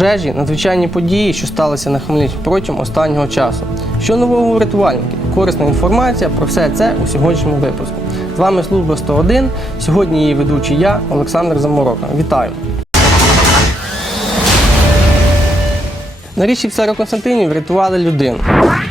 Пожежі надзвичайні події, що сталися на Хмельниччині протягом останнього часу. Що нового у рятувальників? Корисна інформація про все це у сьогоднішньому випуску. З вами служба 101. Сьогодні її ведучий я, Олександр Заморока. Вітаю! На річці Староконстантинів врятували людину.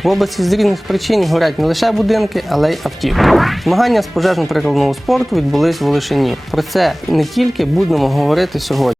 В області з різних причин горять не лише будинки, але й автівки. Змагання з пожежно-прикладного спорту відбулись в Олешині. Про це не тільки будемо говорити сьогодні.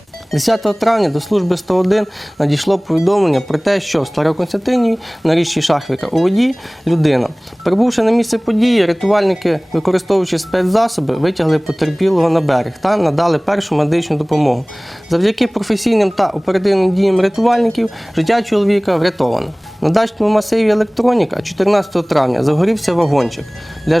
10 травня до служби 101 надійшло повідомлення про те, що в Староконстантинії на річці Шахвіка у воді людина. Прибувши на місце події, рятувальники, використовуючи спецзасоби, витягли потерпілого на берег та надали першу медичну допомогу. Завдяки професійним та оперативним діям рятувальників життя чоловіка врятовано. На дачному масиві електроніка 14 травня загорівся вагончик для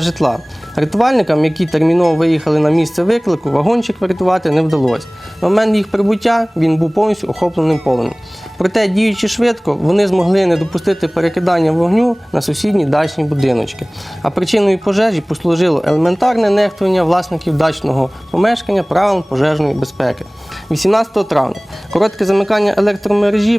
житла. Рятувальникам, які терміново виїхали на місце виклику, вагончик врятувати не вдалося. В момент їх прибуття він був повністю охопленим полем. Проте, діючи швидко, вони змогли не допустити перекидання вогню на сусідні дачні будиночки. А причиною пожежі послужило елементарне нехтування власників дачного помешкання правилам пожежної безпеки. 18 травня коротке замикання електромережі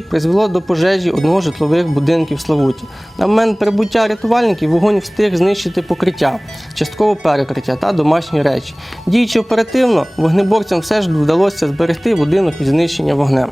призвело до пожежі одного житлових будинків в Славуті. На момент прибуття рятувальників вогонь встиг знищити покриття, частково перекриття та домашні речі. Діючи оперативно, вогнеборцям все ж вдалося зберегти будинок від знищення вогнем.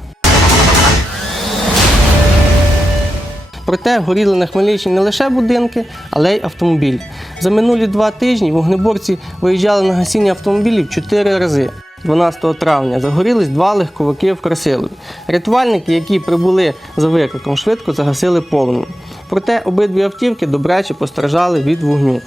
Проте горіли на Хмельниччині не лише будинки, але й автомобілі. За минулі два тижні вогнеборці виїжджали на гасіння автомобілів чотири рази. 12 травня загорілись два легковики в Красилові. Рятувальники, які прибули за викликом, швидко загасили полум'я. Проте обидві автівки добряче постраждали від вогню.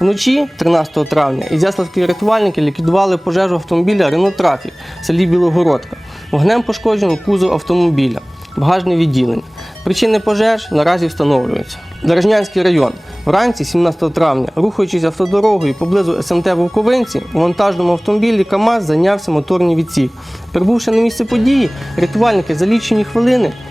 Вночі, 13 травня, ізяславські рятувальники ліквідували пожежу автомобіля Рено Трафік в селі Білогородка. Вогнем пошкоджено кузов автомобіля, багажне відділення. Причини пожеж наразі встановлюються. Дорожнянський район. Вранці, 17 травня, рухаючись автодорогою поблизу СМТ Вовковинці, у вантажному автомобілі КАМАЗ зайнявся моторний відсік. Прибувши на місце події, рятувальники за лічені хвилини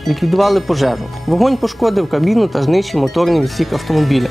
ліквідували пожежу. Вогонь пошкодив кабіну та знищив моторний відсік автомобіля.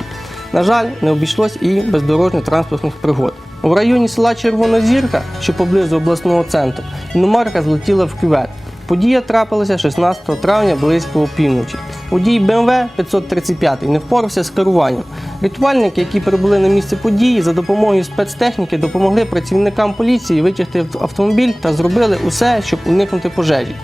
На жаль, не обійшлось і без дорожньо-транспортних пригод. У районі села Червона Зірка, що поблизу обласного центру, іномарка злетіла в кювет. Подія трапилася 16 травня близько опівночі. Водій БМВ 535 не впорався з керуванням. Рятувальники, які прибули на місце події, за допомогою спецтехніки допомогли працівникам поліції витягти автомобіль та зробили усе, щоб уникнути пожежі.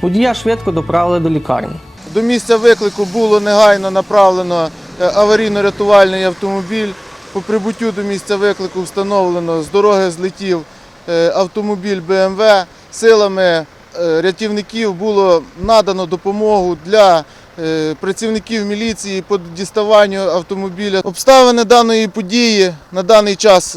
Водія швидко доправили до лікарні. До місця виклику було негайно направлено е, аварійно-рятувальний автомобіль. По прибуттю до місця виклику встановлено, з дороги злетів е, автомобіль БМВ. Силами рятівників було надано допомогу для е, працівників міліції по діставанню автомобіля. Обставини даної події на даний час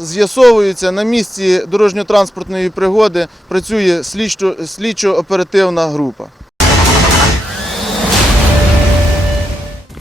з'ясовуються. На місці дорожньо-транспортної пригоди працює слідчо- слідчо-оперативна група.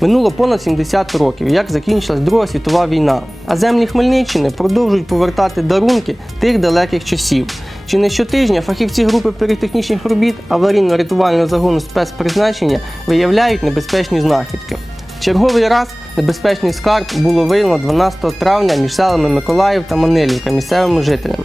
Минуло понад 70 років, як закінчилась Друга світова війна, а землі Хмельниччини продовжують повертати дарунки тих далеких часів. Чи не щотижня фахівці групи перетехнічних робіт аварійно-рятувального загону спецпризначення виявляють небезпечні знахідки. Черговий раз небезпечний скарб було виявлено 12 травня між селами Миколаїв та Манилівка місцевими жителями.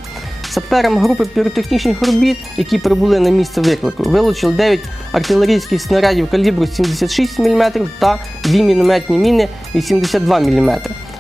Саперам групи піротехнічних робіт, які прибули на місце виклику, вилучили 9 артилерійських снарядів калібру 76 мм та 2 мінометні міни 82 мм.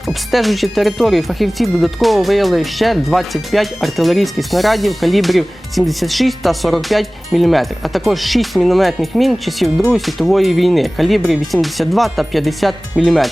Обстежуючи територію, фахівці додатково виявили ще 25 артилерійських снарядів калібрів 76 та 45 мм, а також 6 мінометних мін часів Другої світової війни калібрів 82 та 50 мм.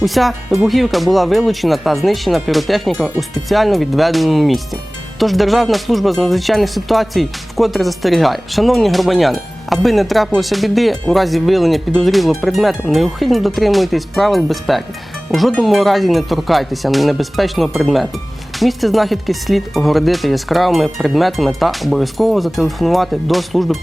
Уся вибухівка була вилучена та знищена піротехніка у спеціально відведеному місці. Тож Державна служба з надзвичайних ситуацій вкотре застерігає, шановні громадяни, аби не трапилося біди, у разі виявлення підозрілого предмету неухильно дотримуйтесь правил безпеки. У жодному разі не торкайтеся небезпечного предмету. Місце знахідки слід огородити яскравими предметами та обов'язково зателефонувати до служби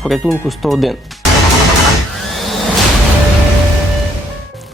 порятунку 101.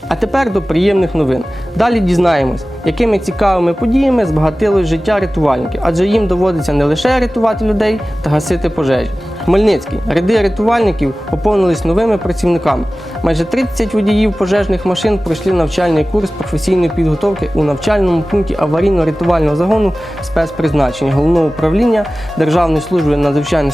А тепер до приємних новин. Далі дізнаємось, якими цікавими подіями збагатилось життя рятувальників, адже їм доводиться не лише рятувати людей та гасити пожежі, Хмельницький. Ряди рятувальників поповнились новими працівниками. Майже 30 водіїв пожежних машин пройшли навчальний курс професійної підготовки у навчальному пункті аварійно-рятувального загону спецпризначення головного управління Державної служби надзвичайних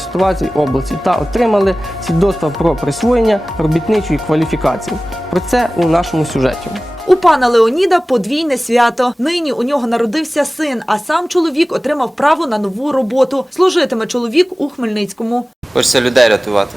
ситуацій області та отримали свідоцтва про присвоєння робітничої кваліфікації. Про це у нашому сюжеті. У пана Леоніда подвійне свято. Нині у нього народився син, а сам чоловік отримав право на нову роботу. Служитиме чоловік у Хмельницькому. Хочеться людей рятувати.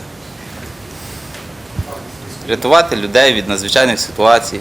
Рятувати людей від надзвичайних ситуацій,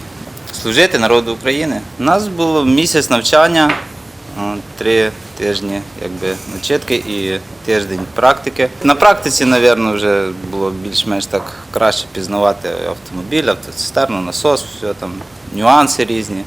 служити народу України. У нас було місяць навчання, три тижні якби, начитки і тиждень практики. На практиці, мабуть, вже було більш-менш так краще пізнавати автомобіль, автоцистерну, насос, все там, нюанси різні,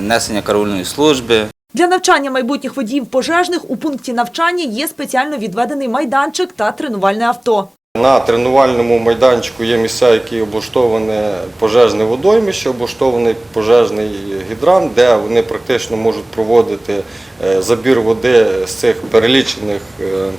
несення караульної служби. Для навчання майбутніх водіїв пожежних у пункті навчання є спеціально відведений майданчик та тренувальне авто. На тренувальному майданчику є місця, які облаштовані пожежне водоймище, облаштований пожежний гідрант, де вони практично можуть проводити е, забір води з цих перелічених е,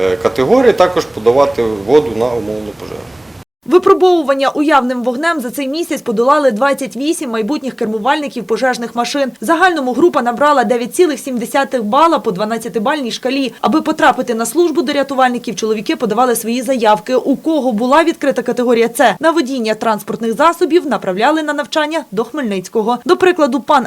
е, категорій, також подавати воду на умовну пожежу. Випробовування уявним вогнем за цей місяць подолали 28 майбутніх кермувальників пожежних машин. В Загальному група набрала 9,7 бала по 12-бальній шкалі. Аби потрапити на службу до рятувальників, чоловіки подавали свої заявки. У кого була відкрита категорія С на водіння транспортних засобів направляли на навчання до Хмельницького. До прикладу, пан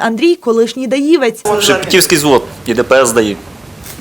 Андрій – колишній даївець. Шепетівський звод і дає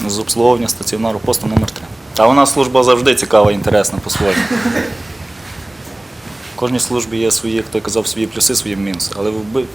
з обслуговування стаціонару посту номер 3 Та у нас служба завжди цікава інтересна по-своєму. Кожній службі є свої, той казав, свої плюси, свої мінуси. Але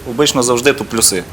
обично завжди то плюси.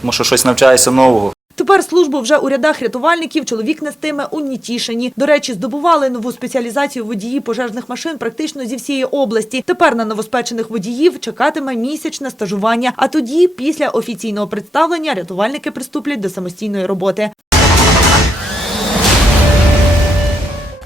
Тому що щось навчаєшся нового, Тепер службу вже у рядах рятувальників чоловік нестиме у Нітішині. До речі, здобували нову спеціалізацію водії пожежних машин практично зі всієї області. Тепер на новоспечених водіїв чекатиме місячне стажування. А тоді, після офіційного представлення, рятувальники приступлять до самостійної роботи.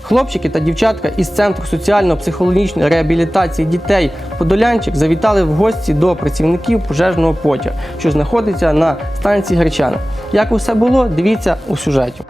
Хлопчики та дівчатка із центру соціально-психологічної реабілітації дітей Подолянчик завітали в гості до працівників пожежного потяга, що знаходиться на станції Гречана. Як усе було, дивіться у сюжеті.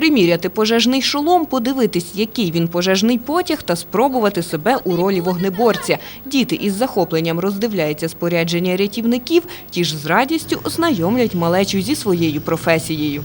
Приміряти пожежний шолом, подивитись, який він пожежний потяг, та спробувати себе у ролі вогнеборця. Діти із захопленням роздивляються спорядження рятівників, ті ж з радістю ознайомлять малечу зі своєю професією.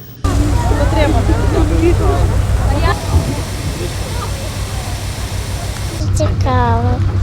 Цікаво.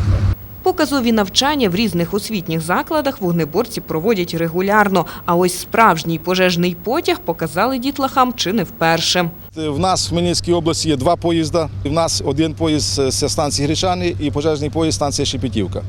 Показові навчання в різних освітніх закладах вогнеборці проводять регулярно. А ось справжній пожежний потяг показали дітлахам чи не вперше. В нас в Хмельницькій області є два поїзда. В нас один поїзд з станції Гречани і пожежний поїзд станція Шепетівка.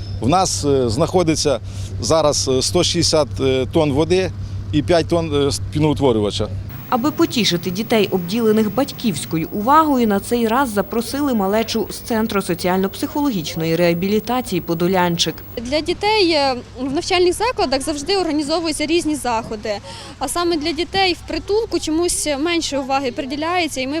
В нас е, знаходиться зараз е, 160 тонн води і 5 тонн е, піноутворювача. Аби потішити дітей, обділених батьківською увагою, на цей раз запросили малечу з Центру соціально-психологічної реабілітації «Подолянчик». Для дітей е, в навчальних закладах завжди організовуються різні заходи. А саме для дітей в притулку чомусь менше уваги приділяється, і ми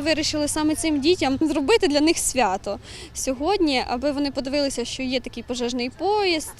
вирішили саме цим дітям зробити для них свято сьогодні, аби вони подивилися, що є такий пожежний поїзд,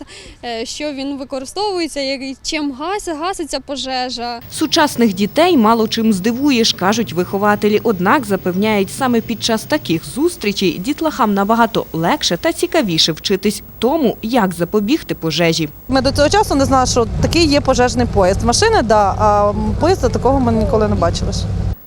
е, що він використовується, чим гаситься пожежа. Сучасних дітей мало чим здивуєш, кажуть вихователі. Однак запевняють, саме під час таких зустрічей дітлахам набагато легше та цікавіше вчитись тому, як запобігти пожежі. Ми до цього часу не знали, що такий є пожежний поїзд. Машини, да, а поїзда такого ми ніколи не бачили.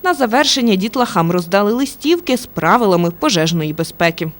На завершення дітлахам роздали листівки з правилами пожежної безпеки.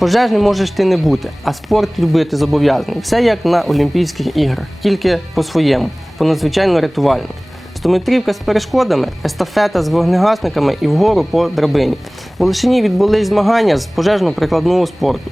Пожежним можеш ти не бути, а спорт любити зобов'язаний. Все як на Олімпійських іграх, тільки по-своєму, по надзвичайно рятувальному. Стометрівка з перешкодами, естафета з вогнегасниками і вгору по драбині. В Олешині відбулись змагання з пожежно-прикладного спорту.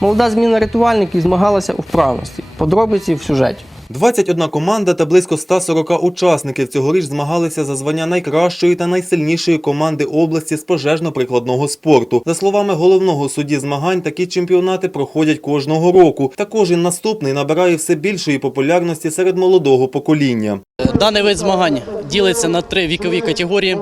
Молода зміна рятувальників змагалася у вправності. Подробиці в сюжеті. 21 команда та близько 140 учасників цьогоріч змагалися за звання найкращої та найсильнішої команди області з пожежно-прикладного спорту. За словами головного судді змагань, такі чемпіонати проходять кожного року. Та кожен наступний набирає все більшої популярності серед молодого покоління. Даний вид змагань ділиться на три вікові категорії.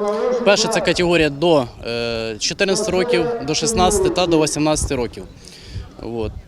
Перша це категорія до е, 14 років, до 16 та до 18 років.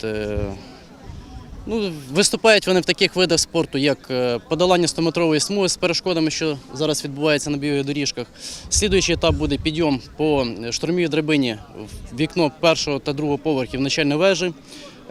Е, ну, виступають вони в таких видах спорту, як е, подолання 100-метрової смуги з перешкодами, що зараз відбувається на бігових доріжках. Слідуючий етап буде підйом по штурмовій драбині в вікно першого та другого поверхів начальної вежі,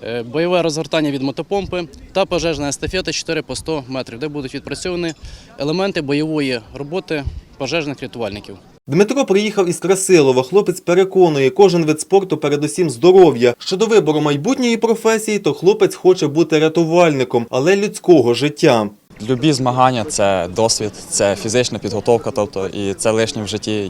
е, бойове розгортання від мотопомпи та пожежна естафета 4 по 100 метрів, де будуть відпрацьовані елементи бойової роботи пожежних рятувальників. Дмитро приїхав із Красилова. Хлопець переконує, кожен вид спорту передусім здоров'я. Щодо вибору майбутньої професії, то хлопець хоче бути рятувальником, але людського життя. Любі змагання це досвід, це фізична підготовка, тобто і це лишнє в житті,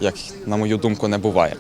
як на мою думку, не буває.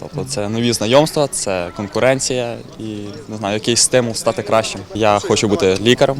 Тобто це нові знайомства, це конкуренція і не знаю, якийсь стимул стати кращим. Я хочу бути лікарем,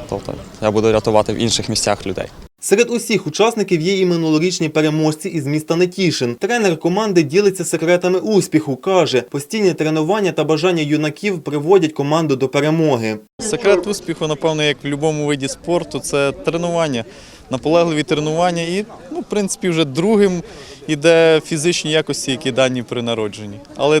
тобто я буду рятувати в інших місцях людей. Серед усіх учасників є і минулорічні переможці із міста Нетішин. Тренер команди ділиться секретами успіху. каже, постійні тренування та бажання юнаків приводять команду до перемоги. Секрет успіху, напевно, як в будь-якому виді спорту, це тренування, наполегливі тренування і, ну, в принципі, вже другим іде фізичні якості, які дані при народженні. Але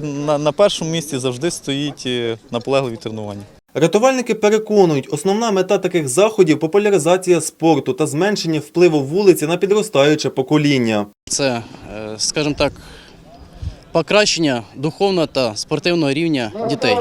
на, на першому місці завжди стоїть е, наполегливі тренування. Рятувальники переконують, основна мета таких заходів популяризація спорту та зменшення впливу вулиці на підростаюче покоління. Це, е, скажімо так, покращення духовного та спортивного рівня дітей.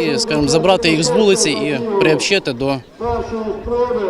І, скажімо, забрати їх з вулиці і приобщити до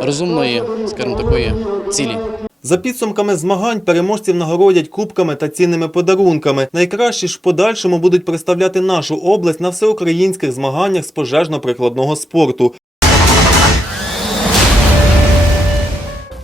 розумної, скажімо, такої цілі. За підсумками змагань переможців нагородять кубками та цінними подарунками. Найкращі ж в подальшому будуть представляти нашу область на всеукраїнських змаганнях з пожежно-прикладного спорту.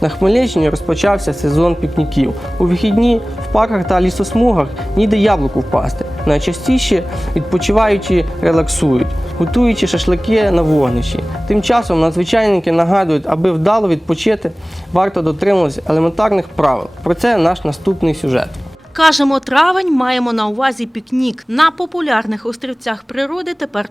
На Хмельниччині розпочався сезон пікніків. У вихідні в парках та лісосмугах ніде яблуку впасти. Найчастіше відпочиваючі релаксують, готуючи шашлики на вогнищі. Тим часом надзвичайники нагадують, аби вдало відпочити, варто дотримуватися елементарних правил. Про це наш наступний сюжет. Кажемо травень, маємо на увазі пікнік. На популярних острівцях природи тепер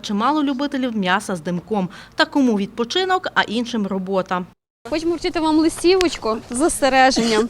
чимало любителів м'яса з димком. Та кому відпочинок, а іншим робота. Хочемо вручити вам листівочку з застереженням,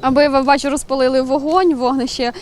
аби ви бачу, розпалили вогонь, вогнище,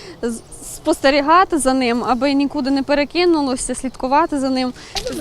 спостерігати за ним, аби нікуди не перекинулося, слідкувати за ним.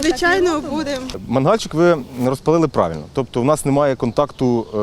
Звичайно, будемо. Мангальчик ви розпалили правильно, тобто у нас немає контакту е,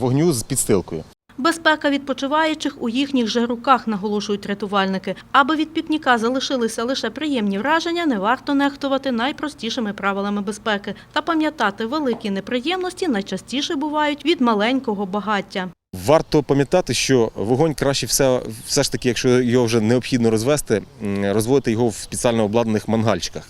вогню з підстилкою. Безпека відпочиваючих у їхніх же руках, наголошують рятувальники. Аби від пікніка залишилися лише приємні враження, не варто нехтувати найпростішими правилами безпеки та пам'ятати, великі неприємності найчастіше бувають від маленького багаття. Варто пам'ятати, що вогонь краще все, все ж таки, якщо його вже необхідно розвести, розводити його в спеціально обладнаних мангальчиках,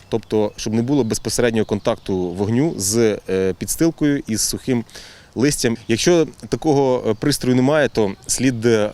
тобто, щоб не було безпосереднього контакту вогню з е, підстилкою і з сухим листям. Якщо такого е, пристрою немає, то слід е,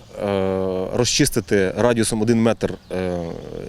розчистити радіусом 1 метр е,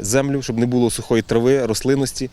землю, щоб не було сухої трави, рослинності.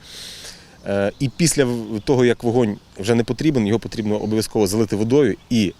І після того, як вогонь вже не потрібен, його потрібно обов'язково залити водою і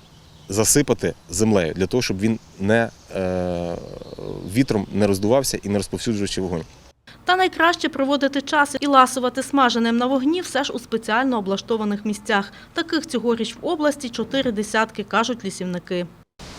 засипати землею для того, щоб він не вітром не роздувався і не розповсюджувався вогонь. Та найкраще проводити час і ласувати смаженим на вогні все ж у спеціально облаштованих місцях. Таких цьогоріч в області чотири десятки, кажуть лісівники.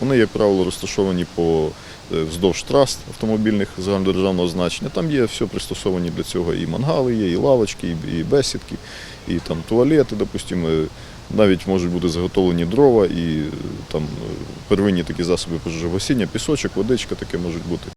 Вони, як правило, розташовані по е, вздовж трас автомобільних загальнодержавного значення. Там є все пристосовані для цього. І мангали є, і лавочки, і- бесідки, і там туалети, допустимо. е, Навіть можуть бути заготовлені дрова і е, там первинні такі засоби пожежогасіння, пісочок, водичка таке можуть бути.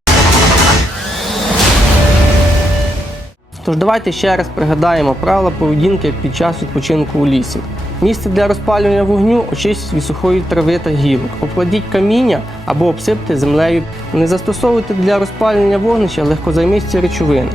Тож давайте ще раз пригадаємо правила поведінки під час відпочинку у лісі. Місце для розпалювання вогню очистіть від сухої трави та гілок. Обкладіть каміння або обсипте землею. Не застосовуйте для розпалювання вогнища легкозаймисті речовини.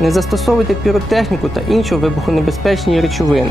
Не застосовуйте піротехніку та інші вибухонебезпечні речовини.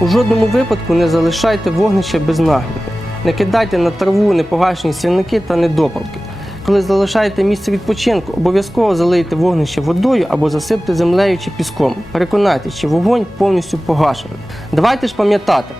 У жодному випадку не залишайте вогнище без нагляду. Не кидайте на траву непогашені сірники та недопалки. Коли залишаєте місце відпочинку, обов'язково залийте вогнище водою або засипте землею чи піском. Переконайтеся, що вогонь повністю погашений. Давайте ж пам'ятати,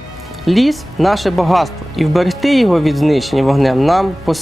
ліс наше багатство, і вберегти його від знищення вогнем нам по.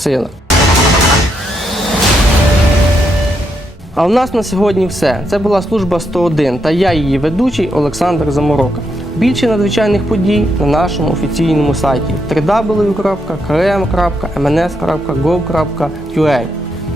А у нас на сьогодні все. Це була служба 101 та я її ведучий Олександр Заморока. Більше надзвичайних подій на нашому офіційному сайті www.km.mns.gov.ua.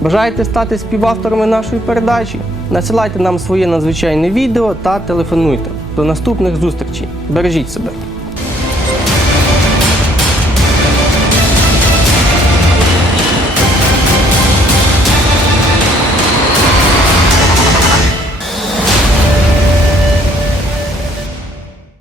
Бажаєте стати співавторами нашої передачі? Насилайте нам своє надзвичайне відео та телефонуйте. До наступних зустрічей. Бережіть себе.